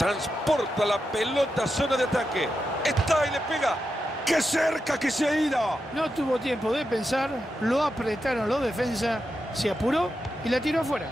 Transporta la pelota a zona de ataque. Está y le pega. ¡Qué cerca que se ha ido! No tuvo tiempo de pensar, lo apretaron los defensa, se apuró y la tiró afuera.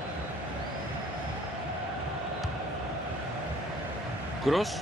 Cruz.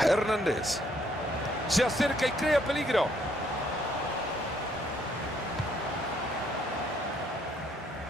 Hernández. Se acerca y crea peligro.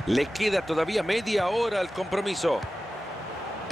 Le queda todavía media hora al compromiso.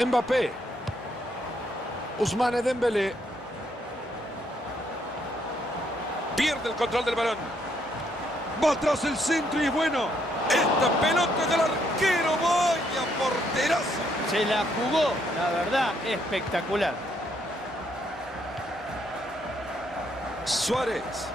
Mbappé. Ousmane Dembélé. Pierde el control del balón. Va atrás el centro y es bueno. Esta pelota del arquero. Vaya porterazo. Se la jugó, la verdad, espectacular. Suárez.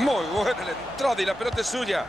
Muy buena la entrada y la pelota es suya.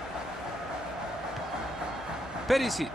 Perisic.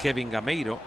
Kevin Gameiro.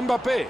Mbappé.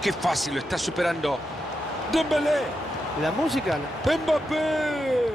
Qué fácil lo está superando. Dembélé. La música, Mbappé.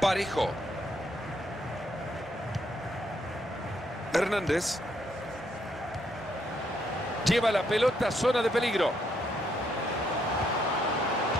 Parejo. Hernández. Lleva la pelota a zona de peligro.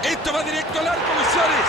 Esto va directo al arco Suárez.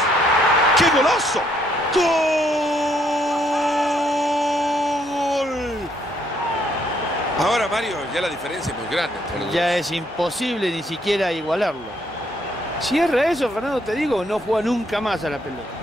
¡Qué golazo! ¡Gol! Ahora, Mario, ya la diferencia es muy grande. entre los ya es imposible ni siquiera igualarlo. Cierra eso, Fernando, te digo, no juega nunca más a la pelota.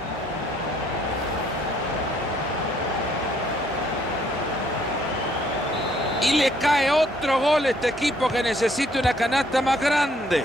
Y le cae otro gol a este equipo que necesita una canasta más grande.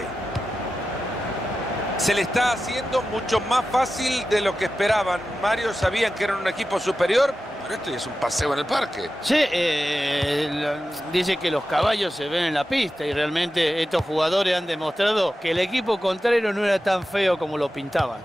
Se le está haciendo mucho más fácil de lo que esperaban. Mario sabían que eran un equipo superior, pero esto ya es un paseo en el parque. Sí, eh, dice que los caballos se ven en la pista y realmente estos jugadores han demostrado que el equipo contrario no era tan feo como lo pintaban.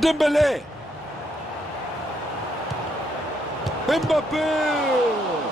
Dembélé. Mbappé.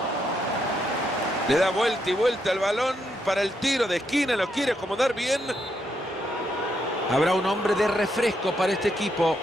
Le da vuelta y vuelta el balón para el tiro de esquina, lo quiere acomodar bien. Habrá un hombre de refresco para este equipo.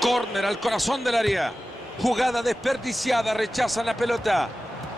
Córner al corazón del área. Jugada desperdiciada, rechazan la pelota.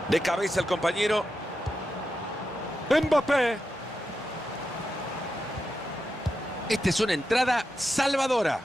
De cabeza el compañero. Mbappé. Esta es una entrada salvadora.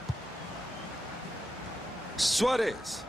Suárez.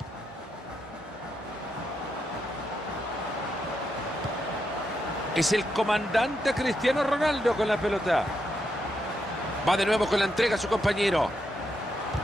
Es el comandante Cristiano Ronaldo con la pelota. Va de nuevo con la entrega su compañero.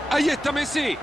Ahí está Messi.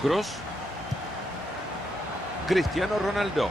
Cruz. Cristiano Ronaldo.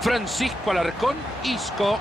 Francisco Alarcón. Isco.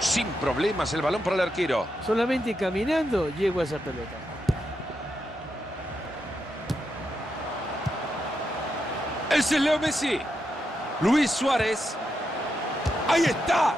Sin problemas el balón para el arquero. Solamente caminando llego a esa pelota. Ese es Leo Messi. Luis Suárez. Ahí está.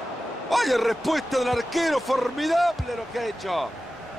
Vaya respuesta del arquero. Formidable lo que ha hecho.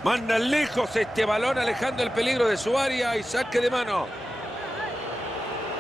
Manda lejos este balón alejando el peligro de su área y saque de mano.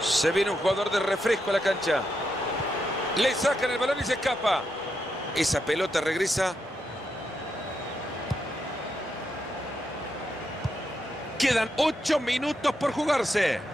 Se viene un jugador de refresco a la cancha. Le sacan el balón y se escapa. Esa pelota regresa. Quedan ocho minutos por jugarse.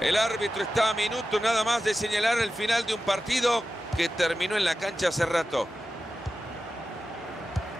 El árbitro está a minuto nada más de señalar el final de un partido que terminó en la cancha hace rato.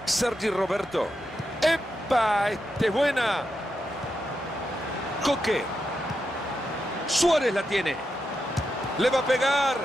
Sergi Roberto. ¡Epa! Este es buena. Coque. Suárez la tiene. Le va a pegar.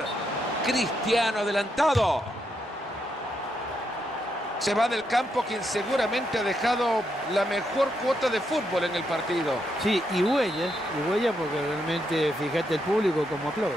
Cristiano adelantado. Se va del campo quien seguramente ha dejado la mejor cuota de fútbol en el partido. Sí, y huella, y huella porque realmente fíjate el público como aplaude.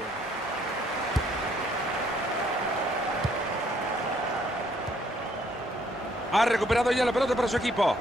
Ha recuperado ya la pelota para su equipo.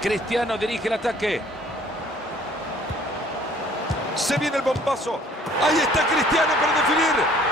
Cristiano dirige el ataque. Se viene el bombazo. Ahí está Cristiano para definir.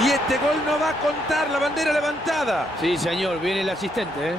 Y este gol no va a contar la bandera levantada. Sí, señor, viene el asistente, ¿eh?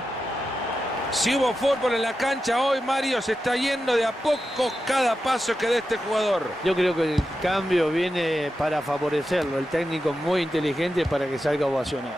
Si hubo fútbol en la cancha hoy, Mario se está yendo de a poco cada paso que dé este jugador. Yo creo que el cambio viene para favorecerlo. El técnico muy inteligente para que salga ovacionado.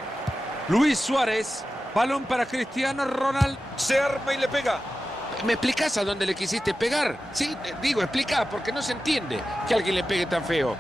Luis Suárez, balón para Cristiano Ronaldo. Se arma y le pega. ¿Me explicás a dónde le quisiste pegar? Sí, digo, explica, porque no se entiende que alguien le pegue tan feo.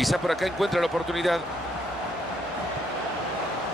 Quizá por acá encuentra la oportunidad.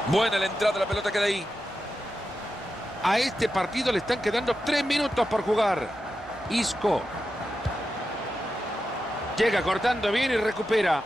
Buena la entrada, la pelota queda ahí. A este partido le están quedando tres minutos por jugar. Isco. Llega cortando bien y recupera.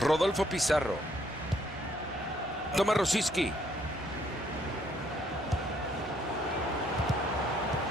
Rodolfo Pizarro. Toma Rosiski.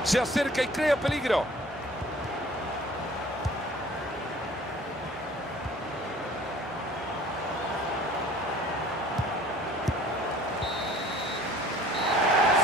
Se acerca y crea peligro.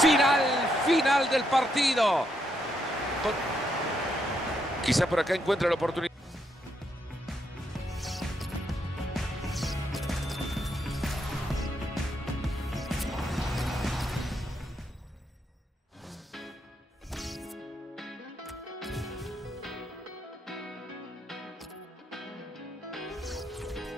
Final, final del partido. Quizá por acá encuentre la oportunidad.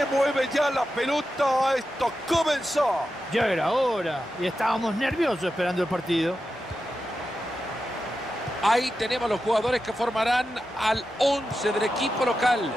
Se mueve ya la pelota. Esto comenzó. Ya era hora y estábamos nerviosos esperando el partido. Ahí tenemos los jugadores que formarán al 11 del equipo local.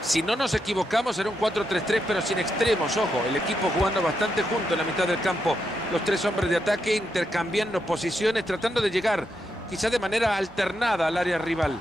Si no nos equivocamos, será un 4-3-3, pero sin extremos. Ojo, el equipo jugando bastante junto en la mitad del campo. Los tres hombres de ataque intercambiando posiciones, tratando de llegar, quizás de manera alternada, al área rival.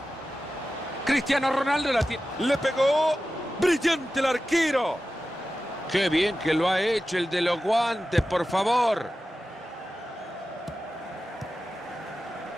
Cristiano Ronaldo la tiene. Le pegó. Brillante el arquero. Qué bien que lo ha hecho el de los guantes, por favor.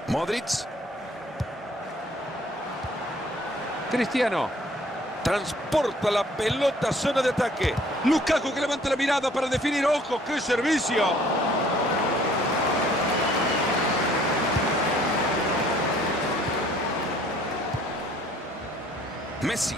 Modric. Cristiano. Transporta la pelota a zona de ataque. Lukaku que levanta la mirada para definir. ¡Ojo! ¡Qué servicio! Messi.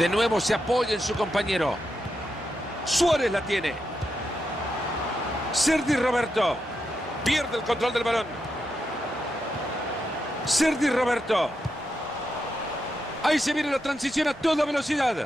De nuevo se apoya en su compañero. Suárez la tiene. Sergi Roberto. Pierde el control del balón. Sergi Roberto. Ahí se viene la transición a toda velocidad.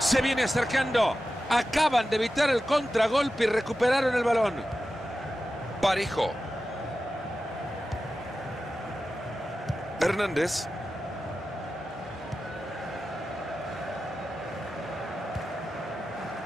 Se viene acercando. Acaban de evitar el contragolpe y recuperaron el balón. Parejo. Hernández.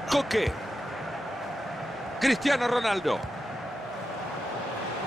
Coque. Cristiano Ronaldo.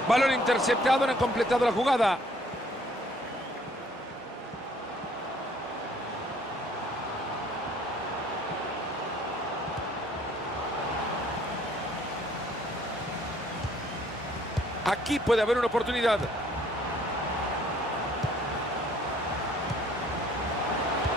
Balón interceptado, no han completado la jugada. Aquí puede haber una oportunidad.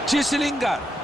Chiselingar.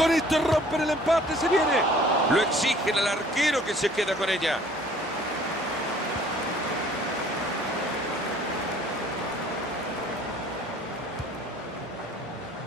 Con esto rompen el empate, se viene. Lo exigen al arquero que se queda con ella.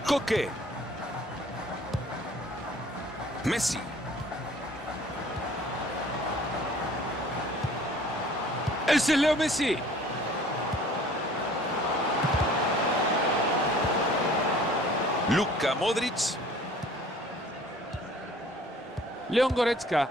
Coque. Messi. Ese es Leo Messi. Luca Modric. León Goretzka.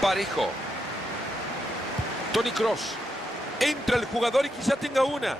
Parejo. Tony Cross. Entra el jugador y quizá tenga una.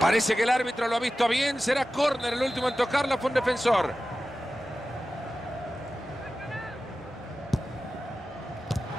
Parece que el árbitro lo ha visto bien. Será córner el último en tocarla. Fue un defensor.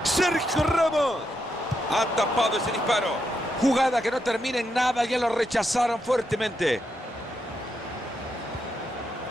Sergio Ramos. Ha tapado ese disparo. Jugada que no termina en nada. Ya lo rechazaron fuertemente.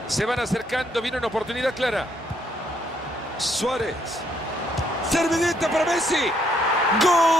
Se van acercando. Viene una oportunidad clara. Suárez. Servidita para Messi. ¡Gol!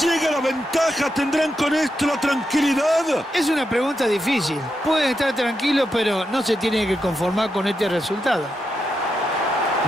Llega la ventaja. ¿Tendrán con esto la tranquilidad? Es una pregunta difícil. Pueden estar tranquilos, pero no se tienen que conformar con este resultado.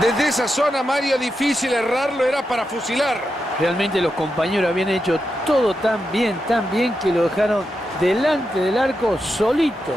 Desde esa zona, Mario, difícil errarlo. Era para fusilar. Realmente los compañeros habían hecho todo tan bien, tan bien que lo dejaron delante del arco solito.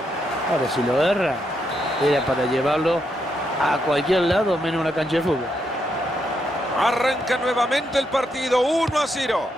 Ahora si lo erra, era para llevarlo a cualquier lado menos una cancha de fútbol. Arranca nuevamente el partido. 1 a 0.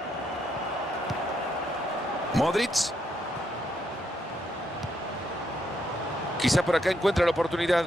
Modric. Quizá por acá encuentra la oportunidad.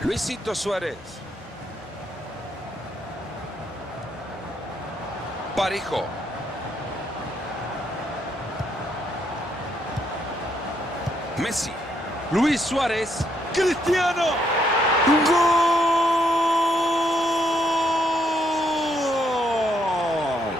Luisito Suárez. Parejo. Messi. Luis Suárez. Cristiano. ¡Gol!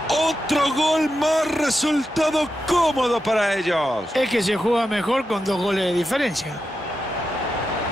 Otro gol más resultado cómodo para ellos. Es que se juega mejor con dos goles de diferencia.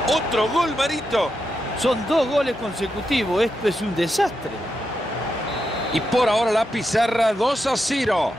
Otro gol, Marito. Son dos goles consecutivos. Esto es un desastre. Y por ahora la pizarra 2 a 0.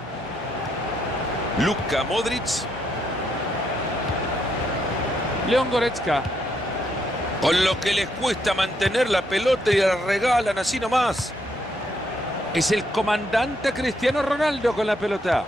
Luka Modric. León Goretzka. Con lo que les cuesta mantener la pelota y la regalan así nomás. Es el comandante Cristiano Ronaldo con la pelota.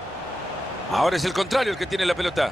Ahora es el contrario el que tiene la pelota.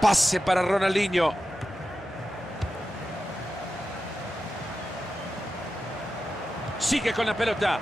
Pase para Ronaldinho. Sigue con la pelota.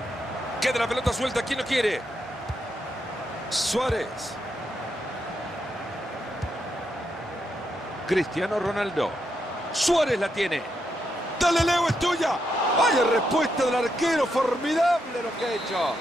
Queda la pelota suelta. ¿Quién lo quiere? Suárez. Cristiano Ronaldo. Suárez la tiene. Dale, Leo, es tuya. Vaya respuesta del arquero. Formidable lo que ha hecho.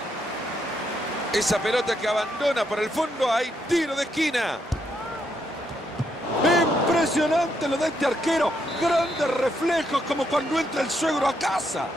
Esa pelota que abandona por el fondo. Hay tiro de esquina. Impresionante lo de este arquero. Grandes reflejos como cuando entra el suegro a casa.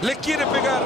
Le quiere pegar.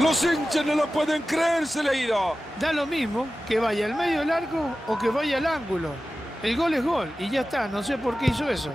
Los hinchas no lo pueden creer, se le ha ido. Da lo mismo que vaya al medio del arco o que vaya al ángulo. El gol es gol y ya está. No sé por qué hizo eso.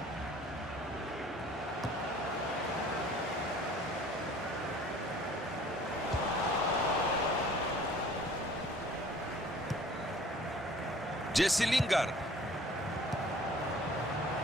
Jesse Lingard.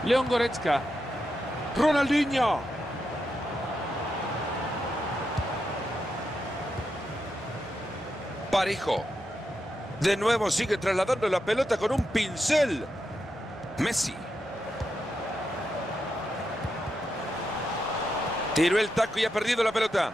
León Goretzka. Ronaldinho. Parejo. De nuevo sigue trasladando la pelota con un pincel. Messi. Tiró el taco y ha perdido la pelota.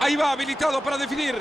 Ahí va, habilitado para definir.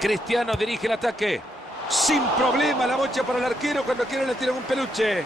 Cristiano dirige el ataque. Sin problema la bocha para el arquero cuando quiere le tiran un peluche.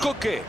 Coque.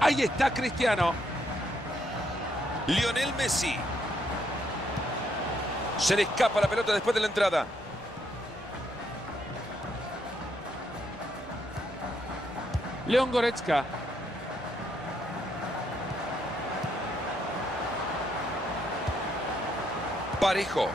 Ahí está Cristiano. Lionel Messi. Se le escapa la pelota después de la entrada. León Goretzka. Parejo.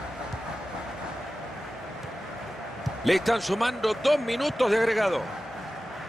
Le están sumando dos minutos de agregado.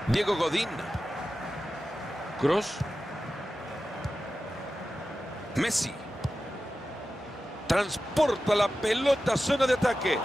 Diego Godín. Cross. Messi. Transporta la pelota a zona de ataque.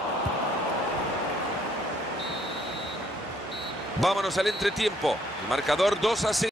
Vámonos al entretiempo. Marcador 2 a 0.